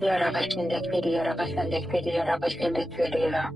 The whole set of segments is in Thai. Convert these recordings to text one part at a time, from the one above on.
Yaraba şendek veri yaraba şendek veri yaraba şendek veri yaraba.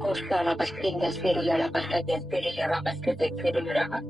Koş yaraba şendek veri yaraba şendek veri yaraba şendek veri yaraba.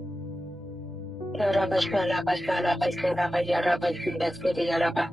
Yaraba şaraba şaraba şaraba yaraba şendek veri yaraba.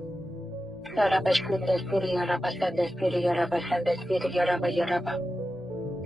Yaraba şendek veri yaraba şendek veri yaraba şendek veri yaraba yaraba.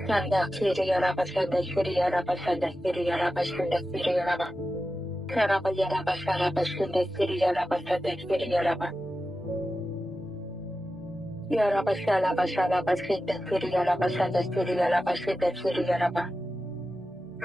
Şendek veri yaraba şendek veri yaraba şendek veri yaraba şendek veri yaraba. Yaraba yaraba şaraba şendek veri yaraba şendek veri yaraba. Yaraba şalaba şalaba şiddet sürü yaraba şiddet sürü yaraba şiddet sürü yaraba.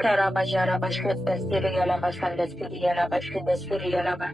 Şaraba yaraba şiddet sürü yaraba şiddet sürü yaraba şiddet sürü yaraba.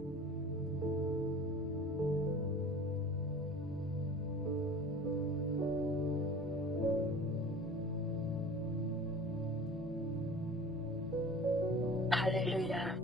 Hallelujah.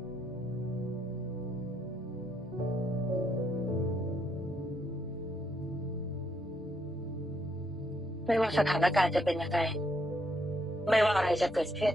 ไม่ว่าสถานการณ์จะเป็นยังไง ไม่ว่าอะไรจะเกิดขึ้น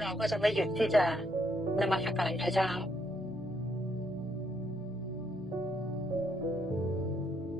เราก็จะไม่หยุดที่จะนมัสการพระเจ้า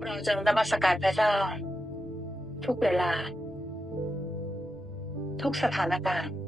เราจะนมัสการพระเจ้า ทุกเวลา ทุกสถานการณ์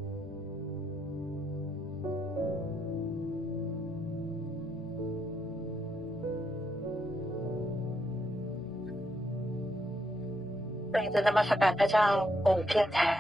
เราจะนมัสการพระเจ้าองค์เพียงแท้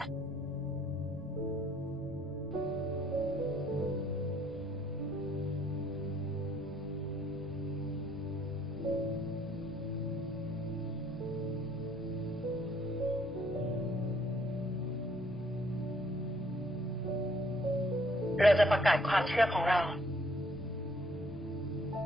เราจะประกาศความเชื่อของเรา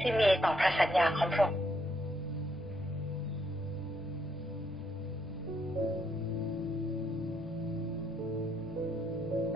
ที่มีต่อพระสัญญาของพระองค์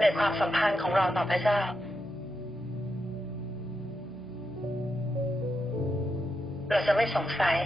ในความสัมพันธ์ของเราต่อพระเจ้า เราจะไม่สงสัย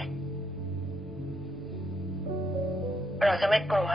เราจะไม่กลัว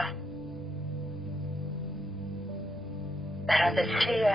แต่เราจะเชื่อ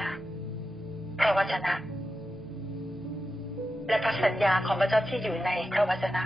พระวจนะ และพระสัญญาของพระเจ้าที่อยู่ในพระวจนะ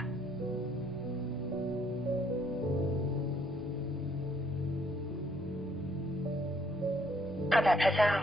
ข้าแต่พระเจ้า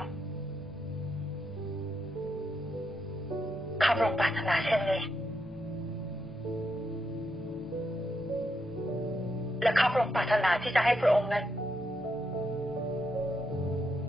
ข้าพระองค์ปรารถนาเช่นนี้ และข้าพระองค์ปรารถนาที่จะให้พระองค์นั้น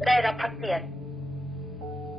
ได้รับพระเกียรติ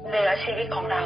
เหนือชีวิตของเรา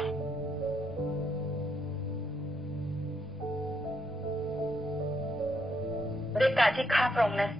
ด้วยการที่ข้าพระองค์นั้น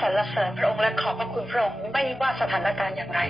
สรรเสริญพระองค์และขอบพระคุณพระองค์ไม่ว่าสถานการณ์อย่างไร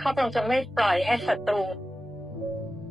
ข้าพระองค์จะไม่ปล่อยให้ศัตรู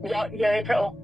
เยาะเย้ยพระองค์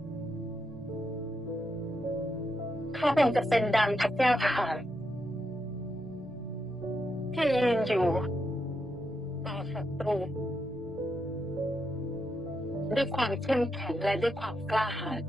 ข้าพระองค์จะเป็นดังทัพแก้วทหาร ที่ยืนอยู่ต่อศัตรู ด้วยความเข้มแข็งและด้วยความกล้าหาญ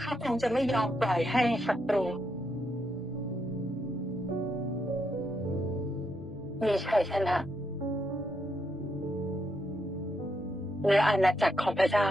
ข้าพงจะไม่ยอมปล่อยให้ศัตรูมีชัยชนะเหนืออาณาจักรของพระเจ้า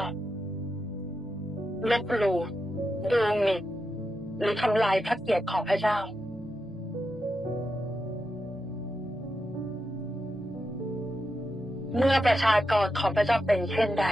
ลบหลู่ดูหมิ่นหรือทำลายพระเกียรติของพระเจ้า เมื่อประชากรของพระเจ้าเป็นเช่นใด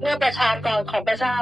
เมื่อประชากรของพระเจ้า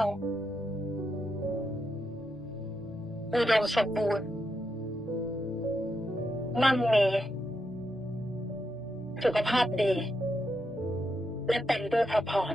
อุดมสมบูรณ์ มั่งมี สุขภาพดี และเต็มด้วยพระพร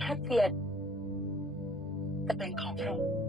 พระเกียรติจะเป็นของพระองค์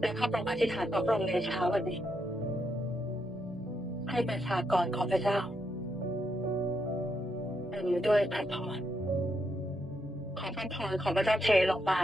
และข้าพระองค์อธิษฐานต่อพระองค์ในเช้าวันนี้ ให้ประชากรของพระเจ้าเต็มด้วยพระพรขอพระพรของพระเจ้าเทลงมา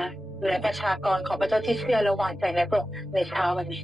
และประชากรของพระเจ้าที่เชื่อและวางใจในพระองค์ในเช้าวันนี้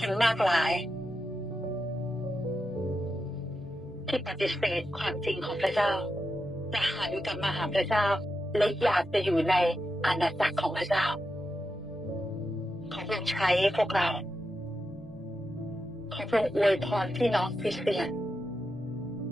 ถึงมากหลาย ที่ปฏิเสธความจริงของพระเจ้าจะหันกลับมาหาพระเจ้า และอยากจะอยู่ในอาณาจักรของพระเจ้า ขอพระองค์ใช้พวกเรา ขอพระองค์อวยพรพี่น้องคริสเตียน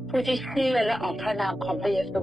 ผู้ที่เชื่อและออกพระนามของพระเยซู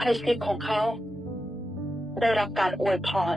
ให้ชีวิตของเขา ได้รับการอวยพร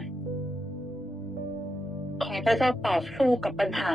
ขอพระเจ้าต่อสู้กับปัญหา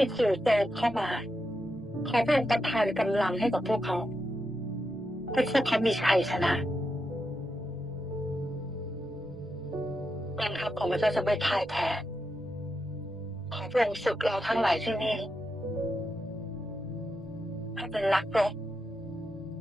ที่จู่โจมเข้ามา ขอพระองค์ประทานกำลังให้กับพวกเขาให้พวกเขามีชัยชนะกองทัพของพระเจ้าจะไม่พ่ายแพ้ขอพระองค์ฝึกเราทั้งหลายที่นี่ให้เป็นนักรบ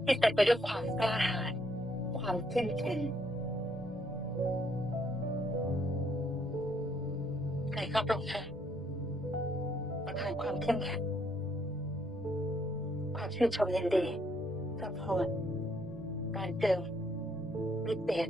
ที่เต็มไปด้วยความกล้าหาญความเข้มแข็งใครครับพระองค์ เถิดประทานความเข้มแข็งความชื่นชมยินดีสปอร์ตการเจิมวิเศษ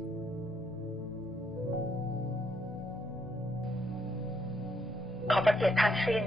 ขอประเกียรติทั้งสิ้น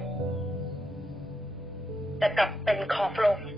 จะกลับเป็นของพระองค์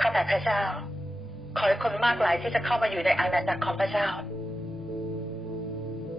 ข้าแต่พระเจ้า ขอให้คนมากหลายที่จะเข้ามาอยู่ในอาณาจักรของพระเจ้า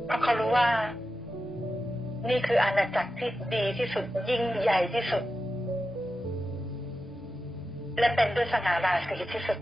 เพราะเขารู้ว่า นี่คืออาณาจักรที่ดีที่สุดยิ่งใหญ่ที่สุด และเป็นด้วยสง่าราศีที่สุด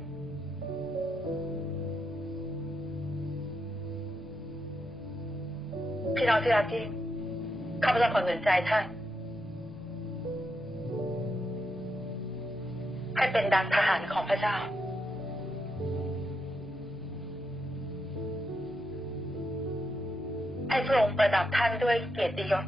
พี่น้องที่รักที่ข้าพเจ้าขอหนุนใจท่านให้เป็นดังทหารของพระเจ้า ให้พระองค์ประดับท่านด้วยเกียรติยศ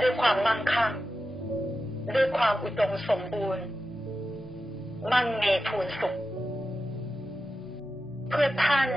ด้วยความมั่งคั่งด้วยความอุดมสมบูรณ์ มั่งมีพูนสุข เพื่อท่าน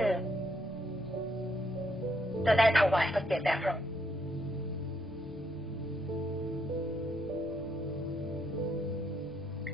จะได้ถวายพระเกียรติแด่พระองค์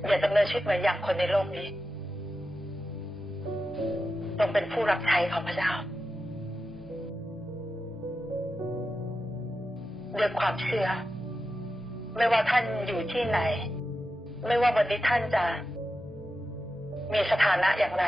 อย่าดำเนินชีวิตเหมือนอย่างคนในโลกนี้ต้องเป็นผู้รับใช้ของพระเจ้า ด้วยความเชื่อ ไม่ว่าท่านอยู่ที่ไหน ไม่ว่าวันนี้ท่านจะ มีสถานะอย่างไร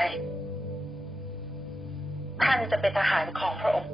ท่านจะเป็นทหารของพระองค์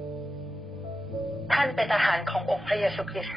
ท่านเป็นทหารขององค์พระเยซูคริสต์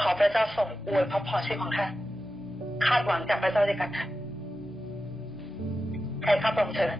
ขอพระเจ้าส่งอวยพระพรชีวิตของท่านคาดหวังจากพระเจ้าด้วยกันนะใช้ข้าพระองค์เถิด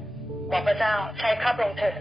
บอกพระเจ้า ใช้ข้าพระองค์เถิด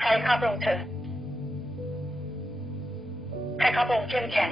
ใช้ข้าพระองค์เถิด ให้ข้าพระองค์เข้มแข็ง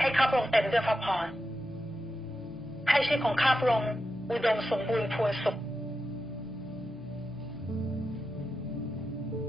ให้ข้าพระองค์เต็มด้วยพระพร ให้ชีวิตของข้าพระองค์อุดมสมบูรณ์พูนสุข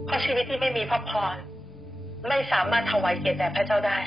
เพราะชีวิตที่ไม่มีพระพร ไม่สามารถถวายเกียรติแด่พระเจ้าได้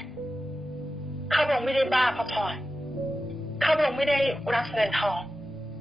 ข้าพระองค์ไม่ได้บ้าพระพร ข้าพระองค์ไม่ได้รักเงินทอง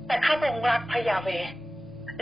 แต่ข้าพระองค์รักพระยาเว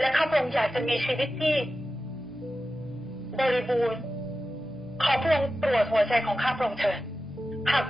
และข้าพระองค์อยากจะมีชีวิตที่บริบูรณ์ ขอพระองค์ตรวจหัวใจของข้าพระองค์เถิดหาก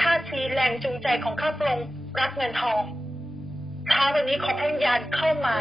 ท่าทีแรงจูงใจของข้าพระองค์รักเงินทองเช้าวันนี้ขอพระวิญญาณเข้ามา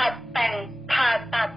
ตัดแต่งผ่าตัด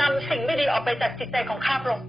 นำสิ่งไม่ดีออกไปจากจิตใจของข้าพระองค์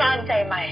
สร้างใจใหม่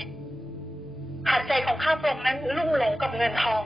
หัดใจของข้าพระองค์นั้นลุ่มหลงกับเงินทอง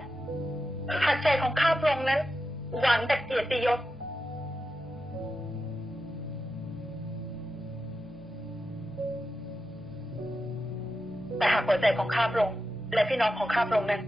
หัดใจของข้าพระองค์นั้นหวังแต่เกียรติยศ แต่หากหัวใจของข้าพระองค์และพี่น้องของข้าพระองค์นั้น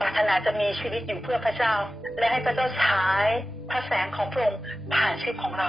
ปรารถนาจะมีชีวิตอยู่เพื่อพระเจ้า และให้พระเจ้าฉายพระแสงของพระองค์ผ่านชีวิตของเรา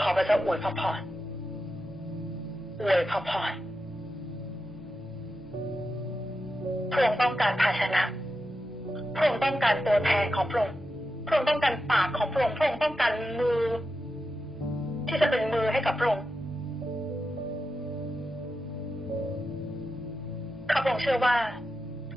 ขอพระเจ้าอวยพระพรอวยพระพรพระองค์ต้องการภาชนะพระองค์ต้องการตัวแทนของพระองค์พระองค์ต้องการปากของพระองค์พระองค์ต้องการมือ ที่จะเป็นมือให้กับพระองค์ ระองค์เชื่อว่า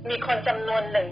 มีคนจำนวนหนึ่ง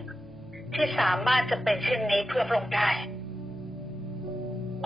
ที่สามารถจะเป็นเช่นนี้เพื่อพระองค์ได้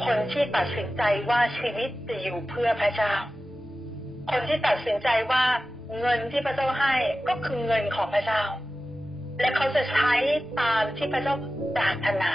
คนที่ตัดสินใจว่าชีวิตจะอยู่เพื่อพระเจ้า คนที่ตัดสินใจว่าเงินที่พระเจ้าให้ก็คือเงินของพระเจ้า และเขาจะใช้ตามที่พระเจ้าปรารถนา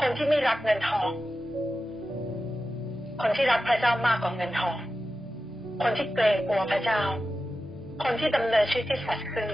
คนที่ไม่รักเงินทอง คนที่รักพระเจ้ามากกว่าเงินทอง คนที่เกรงกลัวพระเจ้า คนที่ดำเนินชีวิตที่สัตย์ซื่อ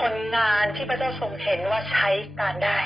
คนงานที่พระเจ้าทรงเห็นว่าใช้การได้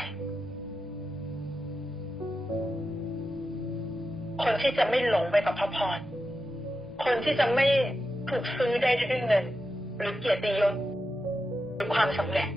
คนที่จะไม่หลงไปกับพระพร คนที่จะไม่ถูกซื้อได้ด้วยเงิน หรือเกียรติยศหรือความสำเร็จ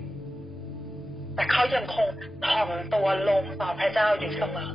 แต่เขายังคงถ่อมตัวลงต่อพระเจ้าอยู่เสมอ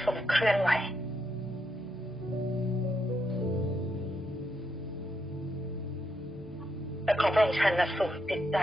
ขอพระองค์ทรงเคลื่อนไหวและขอพระองค์ชันสูตรจิตใจ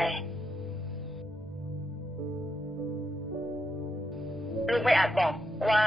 ลูกไม่อาจบอกว่า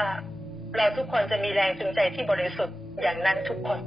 เราทุกคนจะมีแรงจูงใจที่บริสุทธิ์อย่างนั้นทุกคน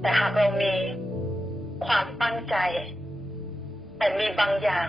แต่หากเรามีความตั้งใจ แต่มีบางอย่าง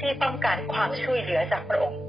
ที่ต้องการความช่วยเหลือจากพระองค์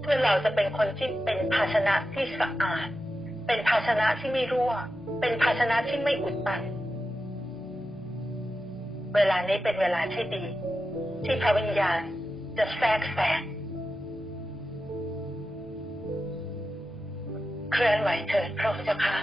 เพื่อเราจะเป็นคนที่เป็นภาชนะที่สะอาด เป็นภาชนะที่ไม่รั่ว เป็นภาชนะที่ไม่อุดตัน เวลานี้เป็นเวลาที่ดี ที่พระวิญญาณจะแทรกแซงเคลื่อนไหวเถิดพระองค์เจ้าค่ะ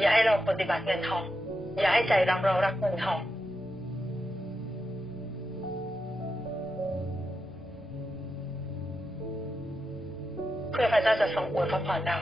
อย่าให้เราปฏิบัติเงินทอง อย่าให้ใจเราเรารักเงินทองเพื่อพระเจ้าจะทรงอวยพระพรเรา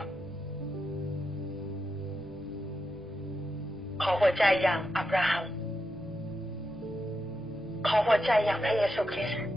ขอหัวใจอย่างอับราฮัม ขอหัวใจอย่างพระเยซูคริสต์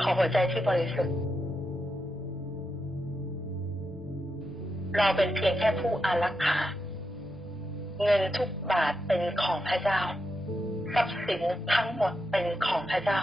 ขอหัวใจที่บริสุทธิ์ เราเป็นเพียงแค่ผู้อารักขา เงินทุกบาทเป็นของพระเจ้า ทรัพย์สินทั้งหมดเป็นของพระเจ้า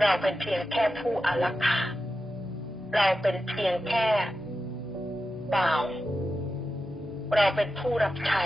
เราเป็นเพียงแค่ผู้อารักขา เราเป็นเพียงแค่บ่าว เราเป็นผู้รับใช้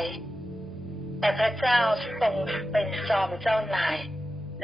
แต่พระเจ้าทรงเป็นจอมเจ้านาย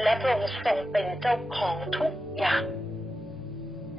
และพระองค์ทรงเป็นเจ้าของทุกอย่าง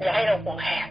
อย่าให้เราหวงแหน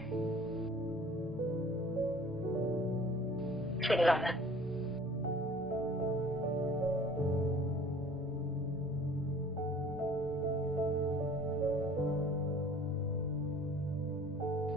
สิ่งเหล่านั้น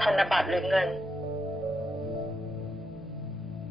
ธนบัตรหรือเงิน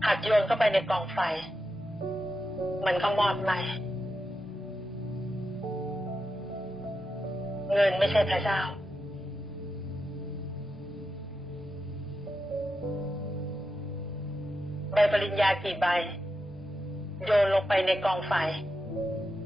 หากโยนเข้าไปในกองไฟ มันก็มอดไหม เงินไม่ใช่พระเจ้า ใบปริญญากี่ใบ โยนลงไปในกองไฟ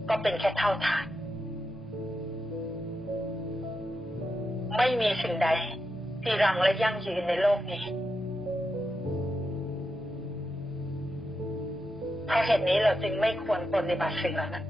ก็เป็นแค่เท่าฐาน ไม่มีสิ่งใดที่รังและยั่งยืนในโลกนี้เพราะเหตุนี้เราจึงไม่ควรปฏิบัติสิ่งเหล่านั้น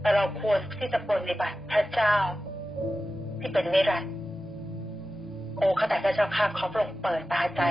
แต่เราควรที่จะปฏิบัติพระเจ้า ที่เป็นนิรันดร์โอ้ข้าแต่พระเจ้าข้าขอพระองค์เปิดตาใจ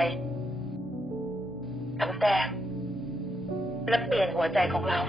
สำแดงและเปลี่ยนหัวใจของเรา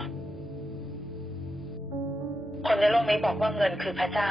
คนในโลกนี้บอกว่าเงินคือพระเจ้า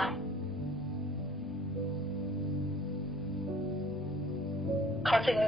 เขาจึง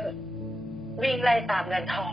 วิ่งไล่ตามเงินทอง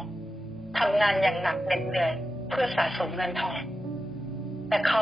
ทำงานอย่างหนักเหน็ดเหนื่อยเพื่อสะสมเงินทอง แต่เขา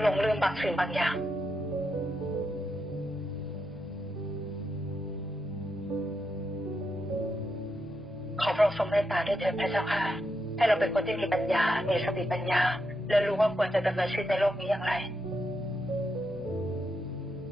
หลงลืมบางสิ่งบางอย่าง ขอพระองค์ทรงเมตตาด้วยเถิดพระเจ้าค่ะ ให้เราเป็นคนที่มีปัญญา มีสติปัญญา และรู้ว่าควรจะดำเนินชีวิตในโลกนี้อย่างไร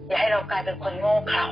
อย่าให้เรากลายเป็นคนโง่เขลา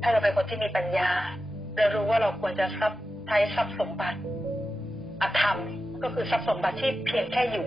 ให้เราเป็นคนที่มีปัญญา และรู้ว่าเราควรจะทรัพย์ใช้ทรัพย์สมบัติอธรรมก็คือทรัพย์สมบัติที่เพียงแค่อยู่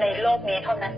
ในโลกนี้เท่านั้น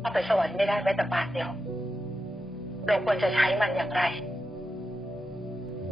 เอาไปสวรรค์ไม่ได้แม้แต่บาทเดียว เราควรจะใช้มันอย่างไร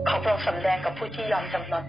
ขอพระองค์สำแดงกับผู้ที่ยอมจำนน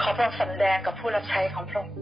ขอพระองค์สำแดงกับผู้รับใช้ของพระองค์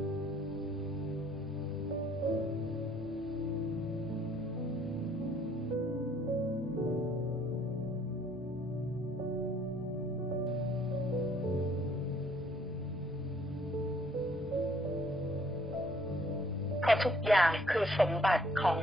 คือสมบัติของ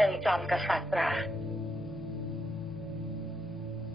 องค์จอมกษัตริย์รา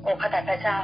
โอ้พระแต่พระเจ้า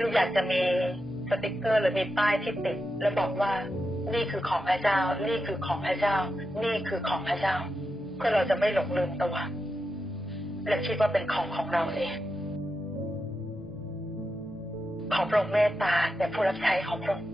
ลูกอยากจะมีสติกเกอร์ หรือมีป้ายที่ติด แล้วบอกว่า นี่คือของพระเจ้า นี่คือของพระเจ้า นี่คือของพระเจ้า เพื่อเราจะไม่หลงลืมตัว และคิดว่าเป็นของของเราเองขอพระองค์เมตตาแก่ผู้รับใช้ของพระองค์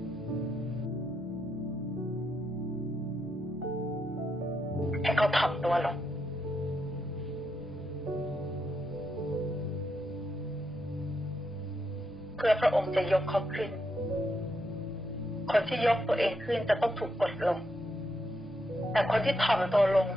ให้เขาถ่อมตัวลงเพื่อพระองค์จะยกเขาขึ้น คนที่ยกตัวเองขึ้นจะต้องถูกกดลง แต่คนที่ถ่อมตัวลง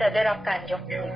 จะได้รับการยกขึ้น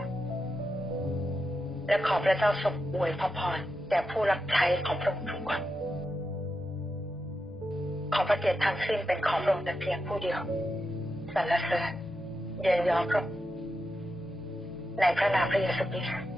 และขอพระเจ้าทรงอวยพระพรแก่ผู้รับใช้ของพระองค์ทุกคนขอพระเกียรติทางสิ้นเป็นของพระองค์แต่เพียงผู้เดียวสรรเสริญ เยินยอพระองค์ในพระนามพระเยซูคริสต์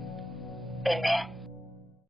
เอเมน